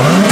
Oh.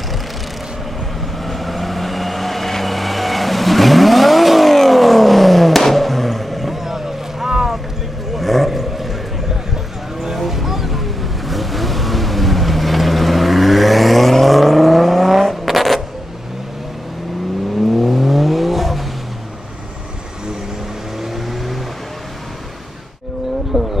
You.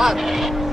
hot.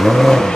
Amen.